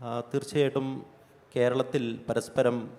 തീർച്ചയായിട്ടും കേരളത്തിൽ പരസ്പരം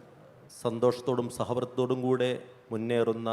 സന്തോഷത്തോടും സഹവൃത്തോടും കൂടെ മുന്നേറുന്ന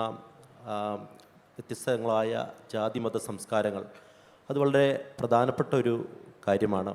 വ്യത്യസ്തങ്ങളായ ജാതിമത സംസ്കാരങ്ങൾ. അത് വളരെ പ്രധാനപ്പെട്ട ഒരു കാര്യമാണ്.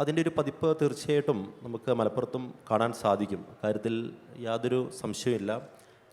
അതിന്റെ ഒരു പതിപ്പ് തീർച്ചയായിട്ടും നമുക്ക് മലപ്പുറത്തും കാണാൻ സാധിക്കും. കാര്യത്തിൽ യാതൊരു സംശയമില്ല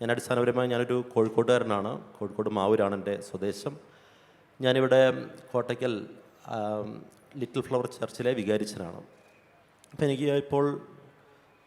ഞാൻ അടിസ്ഥാനപരമായി ഞാനൊരു കോഴിക്കോട്ടുകാരനാണ്. കോഴിക്കോട് മാവൂരാണ് എന്റെ സ്വദേശം. ഞാനിവിടെ കോട്ടയ്ക്കൽ ലിറ്റിൽ ഫ്ലവർ ചർച്ചിലെ വികാരിച്ചനാണ്. അപ്പം എനിക്ക് ഇപ്പോൾ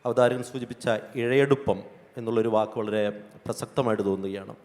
അവതാരകൻ സൂചിപ്പിച്ച ഇഴയെടുപ്പം എന്നുള്ളൊരു വാക്ക് വളരെ പ്രസക്തമായിട്ട് തോന്നുകയാണ്.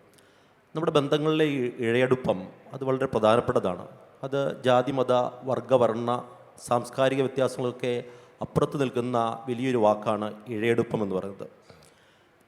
നമ്മുടെ ബന്ധങ്ങളിലെ ഇഴയെടുപ്പം അത് വളരെ പ്രധാനപ്പെട്ടതാണ്. അത് ജാതി മത വർഗവർണ സാംസ്കാരിക വ്യത്യാസങ്ങളൊക്കെ അപ്പുറത്ത് നിൽക്കുന്ന വലിയൊരു വാക്കാണ് ഇഴയെടുപ്പം എന്ന് പറയുന്നത്.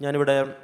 ഞാനിവിടെ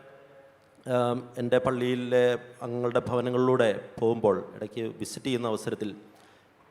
എന്റെ പള്ളിയിലെ അംഗങ്ങളുടെ ഭവനങ്ങളിലൂടെ പോകുമ്പോൾ ഇടയ്ക്ക് വിസിറ്റ് ചെയ്യുന്ന അവസരത്തിൽ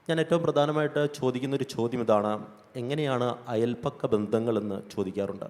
ഞാൻ ഏറ്റവും പ്രധാനമായിട്ട് ചോദിക്കുന്ന ഒരു ചോദ്യം ഇതാണ്. എങ്ങനെയാണ് അയൽപ്പക്ക ബന്ധങ്ങളെന്ന് ചോദിക്കാറുണ്ട്.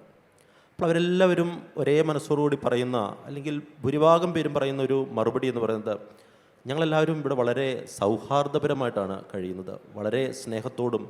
അപ്പോൾ അവരെല്ലാവരും ഒരേ മനസ്സോടുകൂടി പറയുന്ന അല്ലെങ്കിൽ ഭൂരിഭാഗം പേരും പറയുന്ന ഒരു മറുപടി എന്ന് പറയുന്നത് ഞങ്ങളെല്ലാവരും ഇവിടെ വളരെ സൗഹാർദ്ദപരമായിട്ടാണ് കഴിയുന്നത്. വളരെ സ്നേഹത്തോടും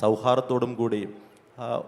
സൗഹാർദ്ദത്തോടും കൂടി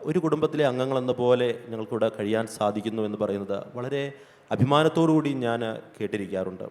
ഒരു കുടുംബത്തിലെ അംഗങ്ങൾ എന്ന പോലെ ഞങ്ങൾക്കിവിടെ കഴിയാൻ സാധിക്കുന്നു എന്ന് പറയുന്നത് വളരെ അഭിമാനത്തോടു കൂടി ഞാൻ കേട്ടിരിക്കാറുണ്ട്.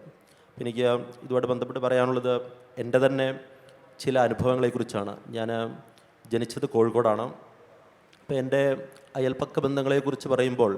എനിക്ക് ഇതുമായിട്ട് ബന്ധപ്പെട്ട് പറയാനുള്ളത് എന്റെ തന്നെ ചില അനുഭവങ്ങളെക്കുറിച്ചാണ്. ഞാൻ ജനിച്ചത് കോഴിക്കോടാണ്. അപ്പോൾ എന്റെ അയൽപ്പക്ക ബന്ധങ്ങളെക്കുറിച്ച് പറയുമ്പോൾ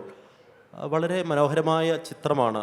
വളരെ മനോഹരമായ ചിത്രമാണ്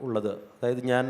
ഉള്ളത്. അതായത് ഞാൻ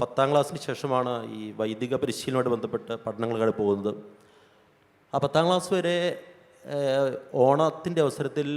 പത്താം ക്ലാസ്സിന് ശേഷമാണ് ഈ വൈദിക പരിശീലനമായിട്ട് ബന്ധപ്പെട്ട് പഠനങ്ങൾക്കായിട്ട് പോകുന്നത്. ആ പത്താം ക്ലാസ് വരെ ഓണത്തിന്റെ അവസരത്തിൽ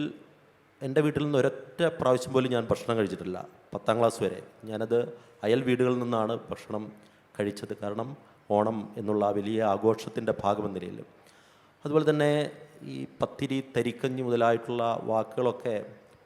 എന്റെ വീട്ടിൽ നിന്ന് ഒരൊറ്റ പ്രാവശ്യം പോലും ഞാൻ ഭക്ഷണം കഴിച്ചിട്ടില്ല പത്താം ക്ലാസ് വരെ. ഞാനത് അയൽ വീടുകളിൽ നിന്നാണ് ഭക്ഷണം കഴിച്ചത്. കാരണം ഓണം എന്നുള്ള വലിയ ആഘോഷത്തിന്റെ ഭാഗമെന്ന നിലയിൽ. അതുപോലെ തന്നെ ഈ പത്തിരി തരിക്കഞ്ഞി മുതലായിട്ടുള്ള വാക്കുകളൊക്കെ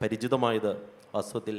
പരിചിതമായത് വാസ്തവത്തിൽ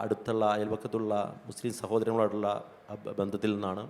അടുത്തുള്ള അയൽവക്കത്തുള്ള മുസ്ലിം സഹോദരങ്ങളോടുള്ള ബന്ധത്തിൽ നിന്നാണ്.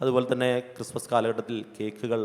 അതുപോലെ തന്നെ ക്രിസ്മസ് കാലഘട്ടത്തിൽ കേക്കുകൾ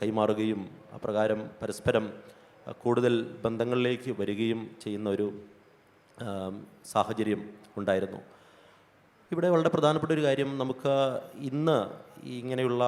കൈമാറുകയും അപ്രകാരം പരസ്പരം കൂടുതൽ ബന്ധങ്ങളിലേക്ക് വരികയും ചെയ്യുന്ന ഒരു സാഹചര്യം ഉണ്ടായിരുന്നു. ഇവിടെ വളരെ പ്രധാനപ്പെട്ട ഒരു കാര്യം നമുക്ക് ഇന്ന് ഇങ്ങനെയുള്ള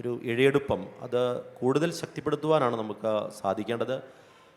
ഒരു ഇഴയെടുപ്പം അത് കൂടുതൽ ശക്തിപ്പെടുത്തുവാനാണ് നമുക്ക് സാധിക്കേണ്ടത്.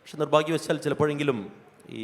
പക്ഷെ നിർഭാഗ്യവശാൽ ചിലപ്പോഴെങ്കിലും ഈ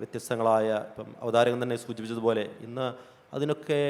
വ്യത്യസ്തങ്ങളായ ഇപ്പം അവതാരകൻ തന്നെ സൂചിപ്പിച്ചതുപോലെ ഇന്ന് അതിനൊക്കെ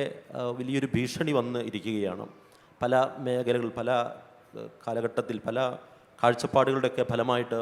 വലിയൊരു ഭീഷണി വന്ന് ഇരിക്കുകയാണ്. പല മേഖലകൾ പല കാലഘട്ടത്തിൽ പല കാഴ്ചപ്പാടുകളുടെയൊക്കെ ഫലമായിട്ട്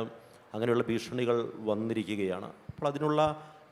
അങ്ങനെയുള്ള ഭീഷണികൾ വന്നിരിക്കുകയാണ്. അപ്പോൾ അതിനുള്ള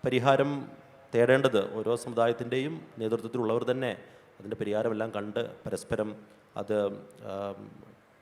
പരിഹാരം തേടേണ്ടത് ഓരോ സമുദായത്തിന്റെയും നേതൃത്വത്തിലുള്ളവർ തന്നെ അതിന്റെ പരിഹാരമെല്ലാം കണ്ട് പരസ്പരം അത്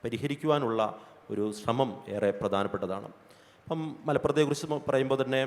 പരിഹരിക്കുവാനുള്ള ഒരു ശ്രമം ഏറെ പ്രധാനപ്പെട്ടതാണ്. അപ്പം മലപ്പുറത്തെക്കുറിച്ച് പറയുമ്പോൾ തന്നെ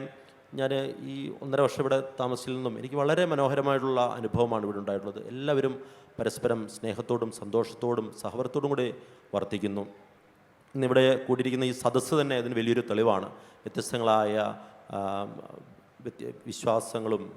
ഞാൻ ഈ ഒന്നര വർഷം ഇവിടെ താമസിച്ചിൽ നിന്നും എനിക്ക് വളരെ മനോഹരമായിട്ടുള്ള അനുഭവമാണ് ഇവിടെ ഉണ്ടായിട്ടുള്ളത്. എല്ലാവരും പരസ്പരം സ്നേഹത്തോടും സന്തോഷത്തോടും സഹവരത്തോടും കൂടി വർത്തിക്കുന്നു. ഇന്നിവിടെ കൂടിയിരിക്കുന്ന ഈ സദസ്സ് തന്നെ അതിന് വലിയൊരു തെളിവാണ്. വ്യത്യസ്തങ്ങളായ വിശ്വാസങ്ങളും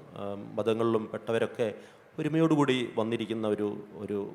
മതങ്ങളിലും പെട്ടവരൊക്കെ ഒരുമയോടുകൂടി വന്നിരിക്കുന്ന ഒരു ഒരു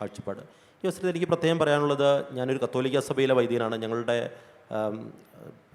കാഴ്ചപ്പാട്. ഈ അവസരത്തിൽ എനിക്ക് പ്രത്യേകം പറയാനുള്ളത് ഞാനൊരു കത്തോലിക്ക സഭയിലെ വൈദികനാണ്. ഞങ്ങളുടെ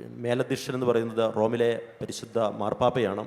മേലധ്യക്ഷൻ എന്ന് പറയുന്നത് റോമിലെ പരിശുദ്ധ മാർപ്പാപ്പയാണ്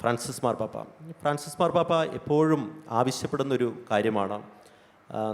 ഫ്രാൻസിസ് മാർപ്പാപ്പ. ഫ്രാൻസിസ് മാർപ്പാപ്പ എപ്പോഴും ആവശ്യപ്പെടുന്ന ഒരു കാര്യമാണ്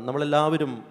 നമ്മളെല്ലാവരും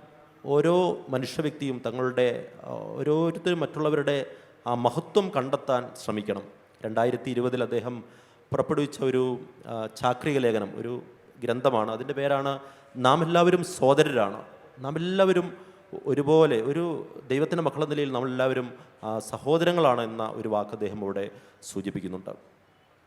ഓരോ മനുഷ്യ വ്യക്തിയും തങ്ങളുടെ ഓരോരുത്തരും മറ്റുള്ളവരുടെ ആ മഹത്വം കണ്ടെത്താൻ ശ്രമിക്കണം. രണ്ടായിരത്തി ഇരുപതിൽ അദ്ദേഹം പുറപ്പെടുവിച്ച ഒരു ചാക്രിക ലേഖനം ഒരു ഗ്രന്ഥമാണ്. അതിന്റെ പേരാണ് നാം എല്ലാവരും സോദരരാണ് നാം എല്ലാവരും ഒരുപോലെ ഒരു ദൈവത്തിന്റെ മക്കളെന്ന നിലയിൽ നമ്മളെല്ലാവരും സഹോദരങ്ങളാണ് എന്ന ഒരു വാക്ക് അദ്ദേഹം ഇവിടെ സൂചിപ്പിക്കുന്നുണ്ട്.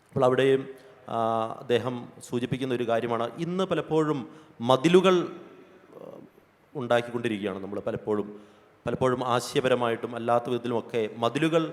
അപ്പോൾ അവിടെയും അദ്ദേഹം സൂചിപ്പിക്കുന്ന ഒരു കാര്യമാണ് ഇന്ന് പലപ്പോഴും മതിലുകൾ ഉണ്ടാക്കിക്കൊണ്ടിരിക്കുകയാണ് നമ്മൾ പലപ്പോഴും. പലപ്പോഴും ആശയപരമായിട്ടും അല്ലാത്ത വിധത്തിലുമൊക്കെ മതിലുകൾ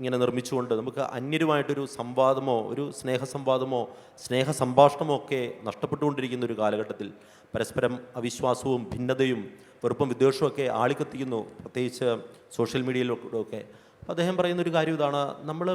ഇങ്ങനെ നിർമ്മിച്ചുകൊണ്ട് നമുക്ക് അന്യരുമായിട്ടൊരു സംവാദമോ ഒരു സ്നേഹ സംവാദമോ സ്നേഹ സംഭാഷണമോ ഒക്കെ നഷ്ടപ്പെട്ടുകൊണ്ടിരിക്കുന്ന ഒരു കാലഘട്ടത്തിൽ പരസ്പരം അവിശ്വാസവും ഭിന്നതയും വെറുപ്പും വിദ്വേഷമൊക്കെ ഒക്കെ ആളിക്കത്തിക്കുന്നു പ്രത്യേകിച്ച് സോഷ്യൽ മീഡിയയിലൊക്കെ. അപ്പോൾ അദ്ദേഹം പറയുന്ന ഒരു കാര്യം ഇതാണ്. നമ്മൾ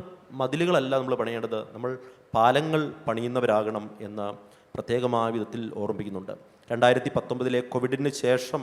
മതിലുകളല്ല നമ്മൾ പണിയേണ്ടത്. നമ്മൾ പാലങ്ങൾ പണിയുന്നവരാകണം എന്ന് പ്രത്യേകമായ വിധത്തിൽ ഓർമ്മിക്കുന്നുണ്ട് രണ്ടായിരത്തി പത്തൊമ്പതിലെ കോവിഡിന് ശേഷം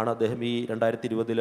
ആണ് അദ്ദേഹം ഈ രണ്ടായിരത്തി ഇരുപതിൽ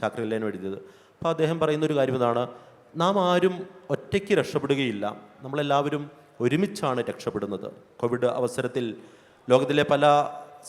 ചാക്രലേനം എഴുതിയത്. അപ്പോൾ അദ്ദേഹം പറയുന്ന ഒരു കാര്യം ഇതാണ്. നാം ആരും ഒറ്റയ്ക്ക് രക്ഷപ്പെടുകയില്ല. നമ്മളെല്ലാവരും ഒരുമിച്ചാണ് രക്ഷപ്പെടുന്നത്. കോവിഡ് അവസരത്തിൽ ലോകത്തിലെ പല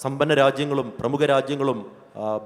സമ്പന്ന രാജ്യങ്ങളും പ്രമുഖ രാജ്യങ്ങളും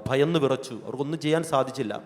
ഭയന്ന് വിറച്ചു. അവർക്കൊന്നും ചെയ്യാൻ സാധിച്ചില്ല.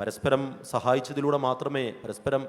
പരസ്പരം സഹായിച്ചതിലൂടെ മാത്രമേ പരസ്പരം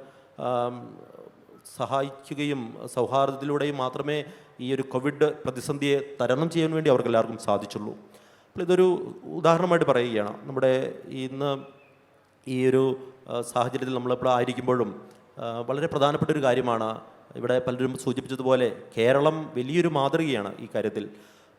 സഹായിക്കുകയും സൗഹാർദ്ദത്തിലൂടെയും മാത്രമേ ഈ ഒരു കോവിഡ് പ്രതിസന്ധിയെ തരണം ചെയ്യാൻ വേണ്ടി അവർക്കെല്ലാവർക്കും സാധിച്ചുള്ളൂ. അപ്പോൾ ഇതൊരു ഉദാഹരണമായിട്ട് പറയുകയാണ്. നമ്മുടെ ഇന്ന് ഈ ഒരു സാഹചര്യത്തിൽ നമ്മളിപ്പോൾ ആയിരിക്കുമ്പോഴും വളരെ പ്രധാനപ്പെട്ട ഒരു കാര്യമാണ് ഇവിടെ പലരും സൂചിപ്പിച്ചതുപോലെ കേരളം വലിയൊരു മാതൃകയാണ് ഈ കാര്യത്തിൽ.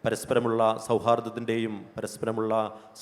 പരസ്പരമുള്ള സൗഹാർദ്ദത്തിന്റെയും പരസ്പരമുള്ള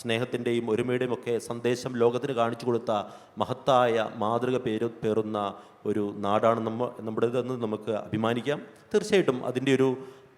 സ്നേഹത്തിന്റെയും ഒരുമയുടെയും ഒക്കെ സന്ദേശം ലോകത്തിന് കാണിച്ചു കൊടുത്ത മഹത്തായ മാതൃക പേര് പേറുന്ന ഒരു നാടാണ് നമ്മ നമ്മുടേതെന്ന് നമുക്ക് അഭിമാനിക്കാം. തീർച്ചയായിട്ടും അതിന്റെ ഒരു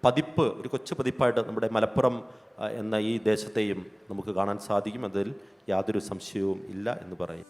പതിപ്പ് ഒരു കൊച്ചു പതിപ്പായിട്ട് നമ്മുടെ മലപ്പുറം എന്ന ഈ ദേശത്തെയും നമുക്ക് കാണാൻ സാധിക്കും. അതിൽ യാതൊരു സംശയവും ഇല്ല എന്ന് പറയും.